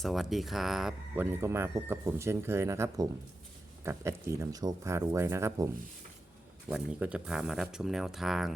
สวัสดีครับ วันนี้ก็มาพบกับผมเช่นเคยนะครับ ผมกับแอดจีนำโชคพารวยนะครับ ผม วันนี้ก็จะพามารับชมแนวทาง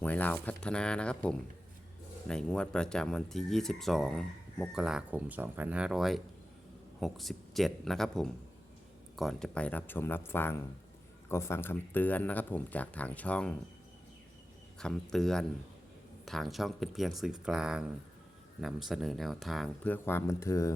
หวยลาวพัฒนานะครับ ผม ในงวดประจำวันที่ 22 มกราคม 2567 นะครับ ผมก่อนจะไปรับชมรับฟัง ก็ฟังคำเตือนนะครับ ผมจากทางช่องคำเตือน ทางช่องเป็นเพียงสื่อกลาง นำเสนอแนวทางเพื่อความบันเทิง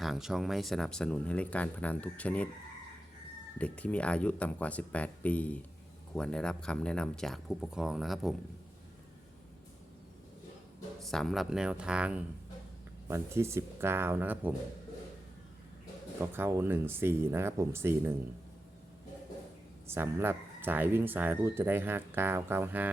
ทางช่องไม่สนับสนุนให้เล่นการพนันทุกชนิด เด็กที่มีอายุต่ำกว่า 18 ปี ควรได้รับคำแนะนำจากผู้ปกครองนะครับผมสำหรับแนวทางวันที่ 19 นะครับผม ก็เข้า 14 นะครับผม 41สำหรับสายวิ่งสายรูดจะได้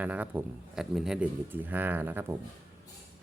5995 นะครับผม แอดมินให้เด่นอยู่ที่ 5 นะครับผม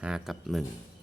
5 กับ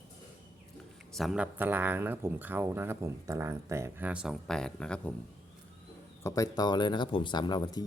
1สำหรับตารางนะครับผมเข้านะครับผมตารางแตก 528 นะครับผมก็ไปต่อเลยนะครับผมสำหรับวันที่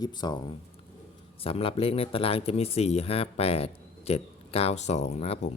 22สำหรับเลขในตารางจะมี 4 5 8 7 9 2 นะครับผม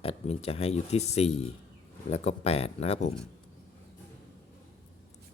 แอดมินจะให้อยู่ที่ 4 แล้วก็ 8 นะครับผม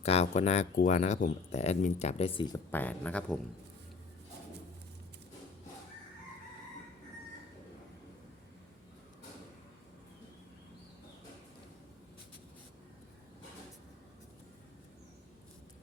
9ก็น่ากลัวนะครับผมแต่แอดมินจับได้ 4 กับ 8 นะครับผม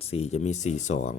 สี่จะมีสี่สอง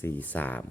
สี่สาม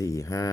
สี่ห้า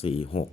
สี่หก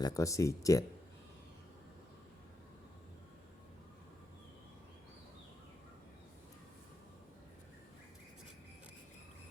แล้วก็สี่เจ็ด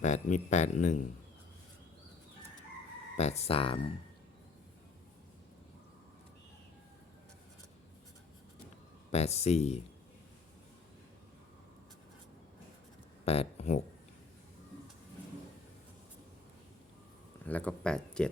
แปดมีแปดหนึ่งแปดสามแปดสี่ แป ดหกแล้วก็แปดเจ็ด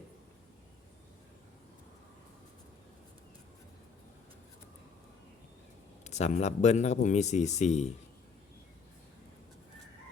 สำหรับเบิ้ลนะครับผมมีสี่สี่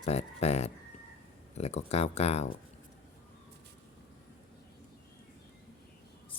แปดแปดแล้วก็เก้าเก้า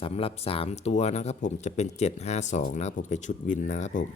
สำหรับ 3 ตัวนะครับผมจะเป็น 752 นะครับผมเป็นชุดวินนะครับผม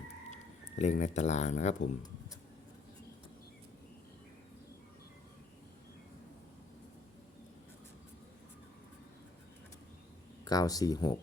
เลงในตารางนะครับผม เก้าสี่หก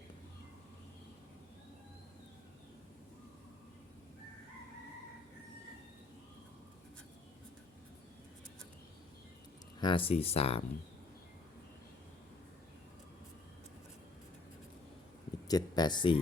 ห้าสี่สามเจ็ดแปดสี่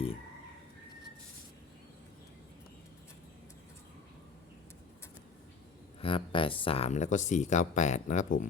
ห้าแปดสามแล้วก็สี่เก้าแปดนะครับผม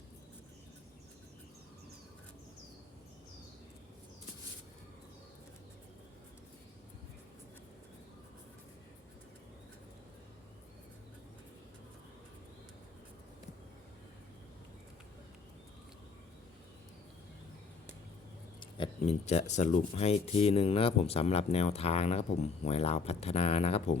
แอดมินจะสรุปให้ทีหนึ่งนะครับผมสำหรับแนวทางนะครับผมหวยลาวพัฒนานะครับผม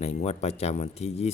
ในงวดประจำวันที่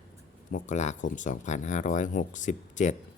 22 มกราคม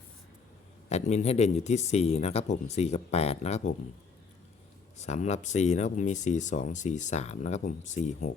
2567 แอดมินให้เด่นอยู่ที่ 4 นะครับผม 4 กับ 8 นะครับผมสำหรับ 4 นะครับผมมี 4 2 4 3 นะครับผม 4 6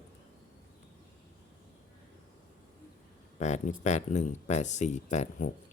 8 มี 8 1 8 4 8 6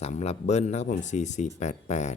สำหรับเบิ้ลนะครับผม 4488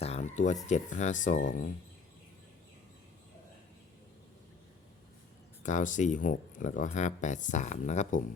3 ตัว 752 946 แล้วก็ 583 นะครับผม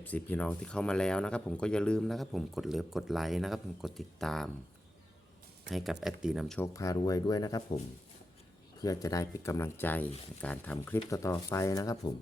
FC พี่น้องที่เข้ามาแล้วนะครับผมก็อย่าลืมนะครับผมกดเลิฟกดไลค์นะครับผมกดติดตาม ให้กับแอดตีนำโชคพารวยด้วยนะครับผม เพื่อจะได้เป็นกำลังใจในการทำคลิปต่อๆไปนะครับผม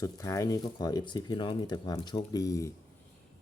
สุดท้ายนี้ก็ขอ FC พี่น้องมีแต่ความโชคดี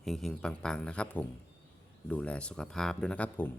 เฮงๆ ปังๆ นะครับผม ดูแลสุขภาพด้วยนะครับผม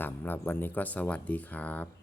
สำหรับวันนี้ก็สวัสดีครับ